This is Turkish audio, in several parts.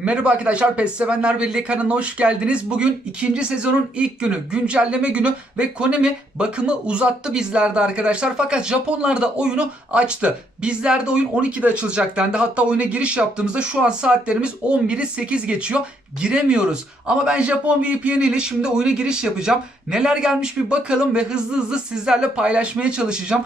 Merhaba arkadaşlar PES Sevenler Birliği kanalına hoş geldiniz. Bugün ikinci sezonun ilk günü, güncelleme günü ve Konami bakımı uzattı bizlerde arkadaşlar. Fakat Japonlar da oyunu açtı. Bizlerde oyun 12'de açılacak dendi. Hatta oyuna giriş yaptığımızda şu an saatlerimiz 11'i 8 geçiyor. Giremiyoruz. Ama ben Japon VPN ile şimdi oyuna giriş yapacağım. Neler gelmiş bir bakalım ve hızlı hızlı sizlerle paylaşmaya çalışacağım.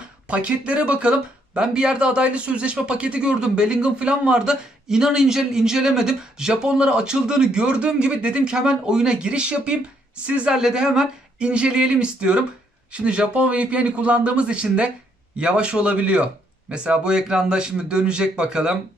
Paketlere bakalım. Ben bir yerde adaylı sözleşme paketi gördüm. Bellingham falan vardı. İnan ince, incelemedim. Japonlara açıldığını gördüğüm gibi dedim ki hemen oyuna giriş yapayım. Sizlerle de hemen inceleyelim istiyorum. Şimdi Japon VPN'i kullandığımız için de yavaş olabiliyor. Mesela bu ekranda şimdi dönecek bakalım.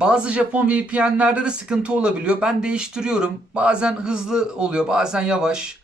Bazı Japon VPN'lerde de sıkıntı olabiliyor. Ben değiştiriyorum. Bazen hızlı oluyor, bazen yavaş.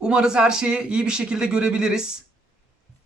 Umarız her şeyi iyi bir şekilde görebiliriz.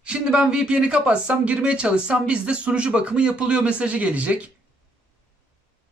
Şimdi ben VPN'i kapatsam, girmeye çalışsam bizde sunucu bakımı yapılıyor mesajı gelecek.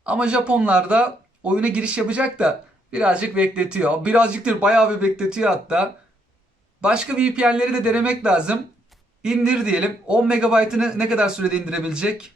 Ama Japonlarda oyuna giriş yapacak da birazcık bekletiyor. Birazcık değil bayağı bir bekletiyor hatta. Başka VPN'leri de denemek lazım. İndir diyelim. 10 MB'ını ne kadar sürede indirebilecek?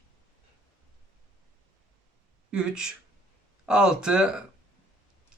3 6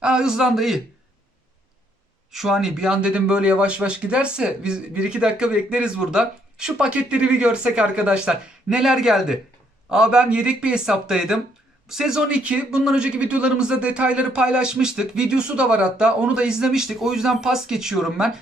Aa hızlandı iyi. Şu an iyi. Bir an dedim böyle yavaş yavaş giderse biz 1-2 dakika bekleriz burada. Şu paketleri bir görsek arkadaşlar. Neler geldi? Aa ben yedek bir hesaptaydım. Sezon 2. Bundan önceki videolarımızda detayları paylaşmıştık. Videosu da var hatta. Onu da izlemiştik. O yüzden pas geçiyorum ben.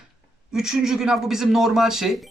Üçüncü gün ha bu bizim normal şey.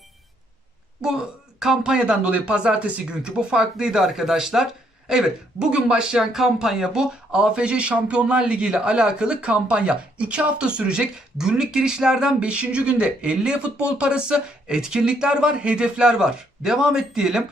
Bu kampanyadan dolayı pazartesi günkü bu farklıydı arkadaşlar. Evet bugün başlayan kampanya bu. AFC Şampiyonlar Ligi ile alakalı kampanya. 2 hafta sürecek. Günlük girişlerden 5. günde 50 futbol parası, etkinlikler var, hedefler var. Devam et diyelim.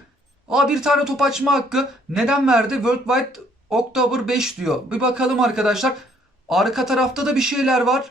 Aa bir tane top açma hakkı neden verdi? Worldwide October 5 diyor. Bir bakalım arkadaşlar. Arka tarafta da bir şeyler var.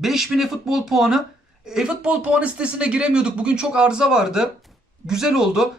5000 e-futbol puanı. E-futbol puanı sitesine giremiyorduk. Bugün çok arıza vardı. Güzel oldu.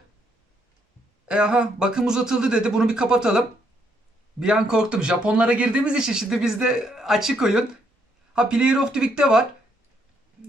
E aha bakım uzatıldı dedi. Bunu bir kapatalım. Bir an korktum. Japonlara girdiğimiz için şimdi bizde açık oyun. Ha Player of the Week'te var.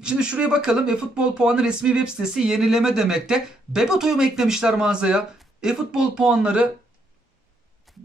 Şimdi şuraya bakalım. E-futbol puanı resmi web sitesi yenileme demekte. Bebato'yu mu eklemişler mağazaya? E-futbol puanları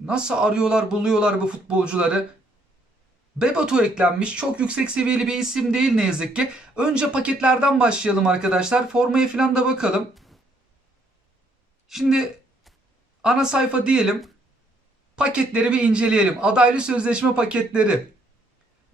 nasıl arıyorlar buluyorlar bu futbolcuları? Bebato eklenmiş. Çok yüksek seviyeli bir isim değil ne yazık ki. Önce paketlerden başlayalım arkadaşlar. Formaya falan da bakalım. Şimdi ana sayfa diyelim. Paketleri bir inceleyelim. Adaylı sözleşme paketleri.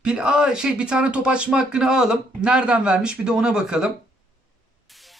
Pil Aa, şey bir tane top açma hakkını alalım. Nereden vermiş bir de ona bakalım.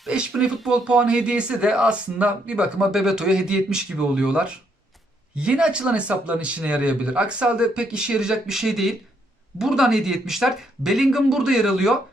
5000 futbol puan hediyesi de aslında bir bakıma Bebeto'ya hediye etmiş gibi oluyorlar. Yeni açılan hesapların işine yarayabilir. Aksi halde pek işe yarayacak bir şey değil. Buradan hediye etmişler. Bellingham burada yer alıyor.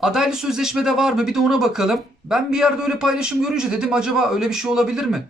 Adaylı sözleşmede var mı? Bir de ona bakalım. Ben bir yerde öyle paylaşım görünce dedim acaba öyle bir şey olabilir mi?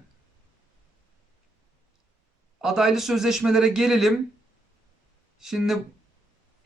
Adaylı sözleşmelere gelelim. Şimdi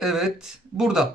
evet burada.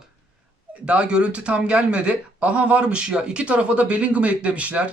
Daha görüntü tam gelmedi. Aha varmış ya. İki tarafa da Bellingham'ı eklemişler.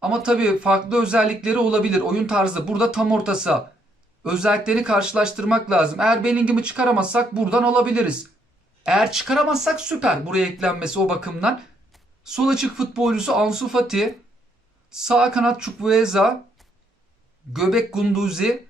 Ama tabii farklı özellikleri olabilir. Oyun tarzı. Burada tam ortası. Özelliklerini karşılaştırmak lazım. Eğer Bellingham'ı çıkaramazsak buradan alabiliriz. Eğer çıkaramazsak süper buraya eklenmesi o bakımdan. Sol açık futbolcusu Ansu Fati. Sağ kanat Chukwueze. Göbek Gunduzi.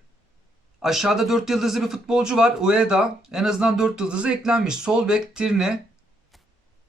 Aşağıda 4 yıldızlı bir futbolcu var. Ueda. En azından 4 yıldızı eklenmiş. Sol bek Tirne.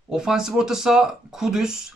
Ofansif orta saha Kudüs.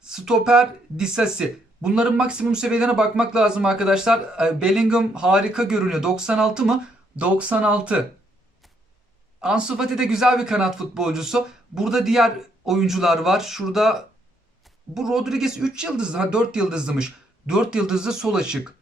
Stoper Disasi. Bunların maksimum seviyelerine bakmak lazım arkadaşlar. Ee, Bellingham harika görünüyor. 96 mı? 96. Ansu Fati de güzel bir kanat futbolcusu. Burada diğer oyuncular var. Şurada bu Rodriguez 3 yıldızlı. Ha 4 yıldızlımış. 4 yıldızlı sol açık.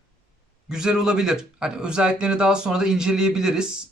Güzel olabilir. Hani özelliklerini daha sonra da inceleyebiliriz.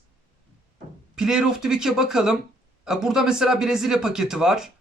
Player of the Week'e bakalım. Ee, Burada mesela Brezilya paketi var.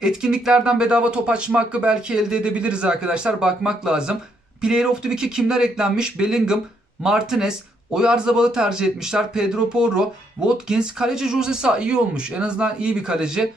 Etkinliklerden bedava top açma hakkı belki elde edebiliriz arkadaşlar. Bakmak lazım. Player of the Week'e kimler eklenmiş? Bellingham, Martinez, Oyarzabal'ı tercih etmişler. Pedro Porro, Watkins, kaleci Jose Sa iyi olmuş. En azından iyi bir kaleci.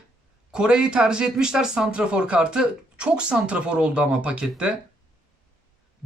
Kore'yi tercih etmişler santrafor kartı. Çok santrafor oldu ama pakette.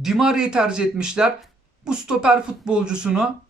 Dimari'yi tercih etmişler. Bu stoper futbolcusunu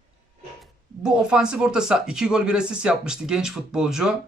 bu ofansif orta saha 2 gol bir asist yapmıştı genç futbolcu.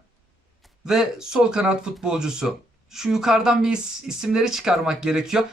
Ve sol kanat futbolcusu. Şu yukarıdan bir is- isimleri çıkarmak gerekiyor.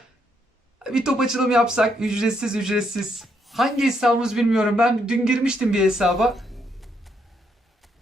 Bir top açılımı yapsak ücretsiz ücretsiz. Hangi hesabımız bilmiyorum. Ben dün girmiştim bir hesaba.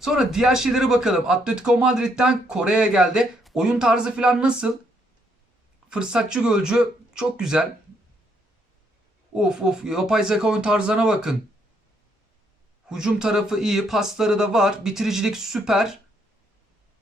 Sonra diğer şeylere bakalım. Atletico Madrid'den Kore'ye geldi. Oyun tarzı falan nasıl? Fırsatçı golcü çok güzel. Of of yapay zeka oyun tarzlarına bakın. Hücum tarafı iyi. Pasları da var. Bitiricilik süper.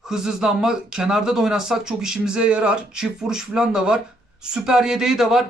Hız hızlanma kenarda da oynatsak çok işimize yarar. Çift vuruş falan da var. Süper yedeği de var.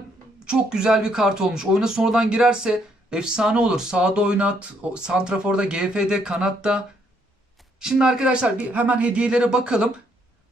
Çok güzel bir kart olmuş. Oyuna sonradan girerse efsane olur. Sağda oynat. Santrafor'da, GF'de, kanatta. Şimdi arkadaşlar bir hemen hediyelere bakalım.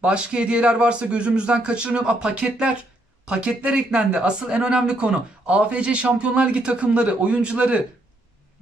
Başka hediyeler varsa gözümüzden kaçırmayalım. Aa, paketler. Paketler eklendi. Asıl en önemli konu. AFC Şampiyonlar Ligi takımları, oyuncuları,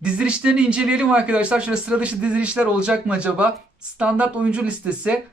dizilişlerini inceleyelim arkadaşlar. Şöyle sıra dışı dizilişler olacak mı acaba? Standart oyuncu listesi.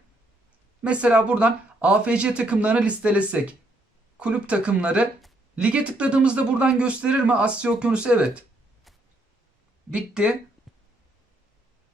Mesela buradan AFC takımlarını listelesek. Kulüp takımları. Lige tıkladığımızda buradan gösterir mi? Asya Okyanusu evet. Bitti.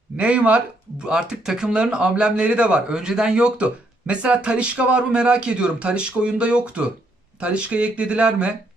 Neymar artık takımların amblemleri de var. Önceden yoktu. Mesela Talişka var mı merak ediyorum. Talişka oyunda yoktu. Talişka'yı eklediler mi?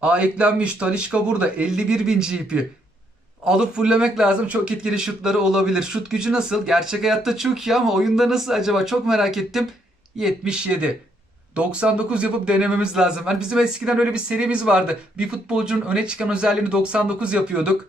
Aa eklenmiş. Talişka burada. 51 bin GP. Alıp fulllemek lazım. Çok etkili şutları olabilir. Şut gücü nasıl? Gerçek hayatta çok iyi ama oyunda nasıl acaba? Çok merak ettim. 77. 99 yapıp denememiz lazım. Hani bizim eskiden öyle bir serimiz vardı. Bir futbolcunun öne çıkan özelliğini 99 yapıyorduk.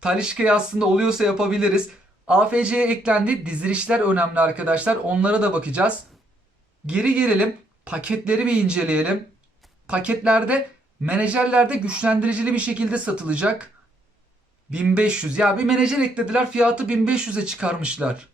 Talişka'yı aslında oluyorsa yapabiliriz. AFC'ye eklendi. Dizilişler önemli arkadaşlar. Onlara da bakacağız. Geri gelelim. Paketleri bir inceleyelim. Paketlerde menajerlerde güçlendiricili bir şekilde satılacak. 1500. Ya bir menajer eklediler. Fiyatı 1500'e çıkarmışlar.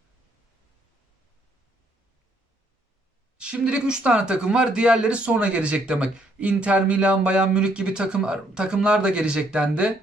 Şimdilik 3 tane takım var. Diğerleri sonra gelecek demek. Inter Milan, Bayern Münih gibi takım, takımlar da gelecek dendi.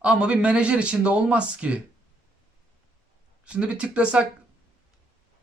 Ama bir menajer içinde olmaz ki. Şimdi bir tıklasak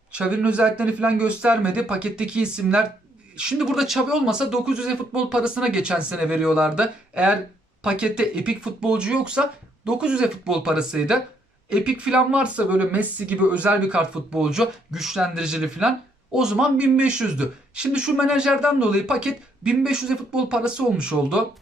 Xavi'nin özelliklerini falan göstermedi. Paketteki isimler Şimdi burada Xavi olmasa 900 futbol parasına geçen sene veriyorlardı. Eğer pakette epik futbolcu yoksa 900 futbol parasıydı. Epik falan varsa böyle Messi gibi özel bir kart futbolcu, güçlendiricili falan o zaman 1500'dü. Şimdi şu menajerden dolayı paket 1500 futbol parası olmuş oldu.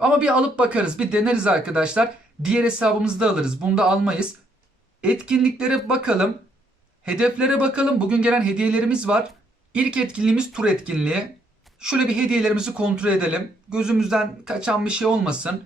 Ama bir alıp bakarız, bir deneriz arkadaşlar. Diğer hesabımızda alırız. Bunda almayız. Etkinliklere bakalım. Hedeflere bakalım. Bugün gelen hediyelerimiz var. İlk etkinliğimiz tur etkinliği. Şöyle bir hediyelerimizi kontrol edelim. Gözümüzden kaçan bir şey olmasın.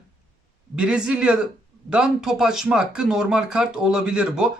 Brezilya'dan top açma hakkı normal kart olabilir bu.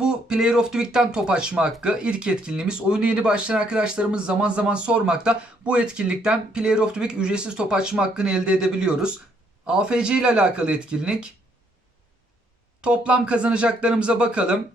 Bu Player of the Week'ten top açma hakkı ilk etkinliğimiz. Oyuna yeni başlayan arkadaşlarımız zaman zaman sormakta. Bu etkinlikten Player of the Week ücretsiz top açma hakkını elde edebiliyoruz. AFC ile alakalı etkinlik. Toplam kazanacaklarımıza bakalım.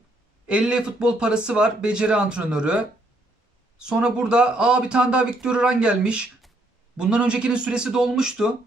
50 futbol parası var. Beceri antrenörü. Sonra burada aa bir tane daha Victor Oran gelmiş. Bundan öncekinin süresi dolmuştu.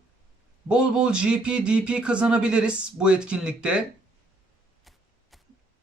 Bol bol GP, DP kazanabiliriz bu etkinlikte.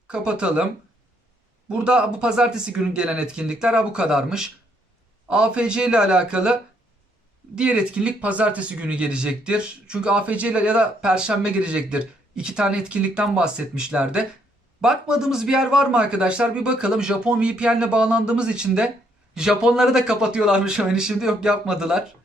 Kapatalım. Burada bu pazartesi günü gelen etkinlikler ha bu kadarmış. AFC ile alakalı diğer etkinlik pazartesi günü gelecektir. Çünkü AFC ile ya da perşembe gelecektir. İki tane etkinlikten bahsetmişlerdi. Bakmadığımız bir yer var mı arkadaşlar? Bir bakalım. Japon VPN ile bağlandığımız için de Japonları da kapatıyorlarmış oyunu şimdi yok yapmadılar.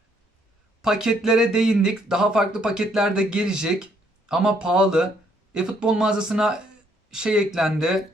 Paketlere değindik. Daha farklı paketler de gelecek. Ama pahalı. E-futbol mağazasına şey eklendi.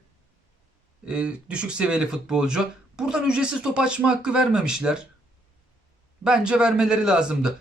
E, düşük seviyeli futbolcu. Buradan ücretsiz top açma hakkı vermemişler. Bence vermeleri lazımdı.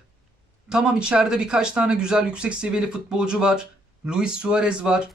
Tamam içeride birkaç tane güzel yüksek seviyeli futbolcu var. Luis Suarez var.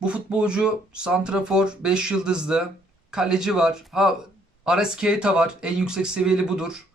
Bu futbolcu santrafor 5 yıldızlı. Kaleci var. Ha Ares Keita var. En yüksek seviyeli budur.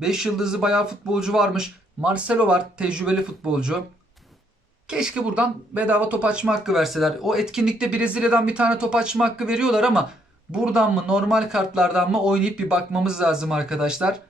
5 yıldızlı bayağı futbolcu varmış. Marcelo var. Tecrübeli futbolcu. Keşke buradan bedava top açma hakkı verseler. O etkinlikte Brezilya'dan bir tane top açma hakkı veriyorlar ama buradan mı normal kartlardan mı oynayıp bir bakmamız lazım arkadaşlar.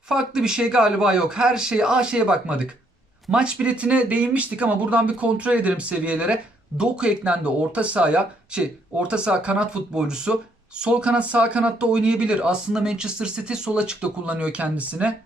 Farklı bir şey galiba yok. Her şeye A şeye bakmadık. Maç biletine değinmiştik ama buradan bir kontrol edelim seviyelere. Doku eklendi orta sahaya. Şey orta saha kanat futbolcusu. Sol kanat sağ kanatta oynayabilir. Aslında Manchester City sol açıkta kullanıyor kendisine.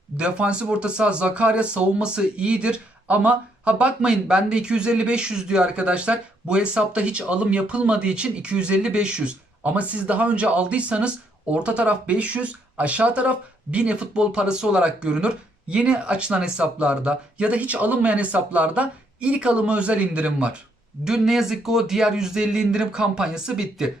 Defansif orta saha Zakaria savunması iyidir. Ama ha bakmayın bende 250-500 diyor arkadaşlar. Bu hesapta hiç alım yapılmadığı için 250-500. Ama siz daha önce aldıysanız orta taraf 500 aşağı taraf 1000 futbol parası olarak görünür. Yeni açılan hesaplarda ya da hiç alınmayan hesaplarda ilk alıma özel indirim var. Dün ne yazık ki o diğer %50 indirim kampanyası bitti.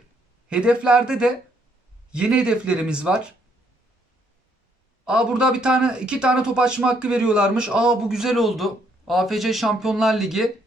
Hedeflerde de yeni hedeflerimiz var. Aa burada bir tane iki tane top açma hakkı veriyorlarmış. Aa bu güzel oldu. AFC Şampiyonlar Ligi.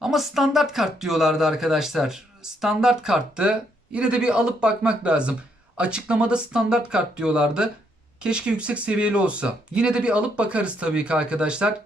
Ama standart kart diyorlardı arkadaşlar. Standart karttı. Yine de bir alıp bakmak lazım. Açıklamada standart kart diyorlardı. Keşke yüksek seviyeli olsa. Yine de bir alıp bakarız tabii ki arkadaşlar.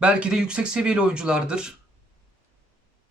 Belki de yüksek seviyeli oyunculardır.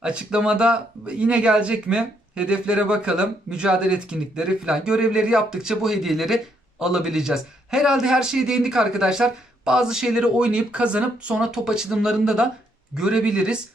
Açıklamada yine gelecek mi? Hedeflere bakalım. Mücadele etkinlikleri falan. Görevleri yaptıkça bu hediyeleri alabileceğiz. Herhalde her şeyi değindik arkadaşlar. Bazı şeyleri oynayıp kazanıp sonra top açılımlarında da görebiliriz.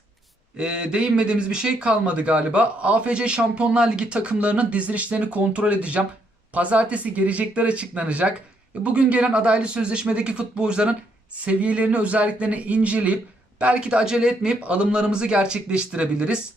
Ee, değinmediğimiz bir şey kalmadı galiba. AFC Şampiyonlar Ligi takımlarının dizilişlerini kontrol edeceğim. Pazartesi gelecekler açıklanacak. Bugün gelen adaylı sözleşmedeki futbolcuların seviyelerini, özelliklerini inceleyip belki de acele etmeyip alımlarımızı gerçekleştirebiliriz.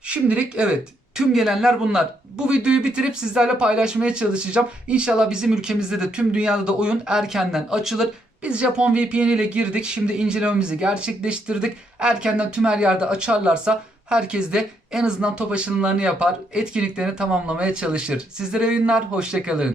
Şimdilik evet tüm gelenler bunlar. Bu videoyu bitirip sizlerle paylaşmaya çalışacağım. İnşallah bizim ülkemizde de tüm dünyada da oyun erkenden açılır. Biz Japon VPN ile girdik. Şimdi incelememizi gerçekleştirdik. Erkenden tüm her yerde açarlarsa herkes de en azından top açılımlarını yapar. Etkinliklerini tamamlamaya çalışır. Sizlere oyunlar. Hoşçakalın.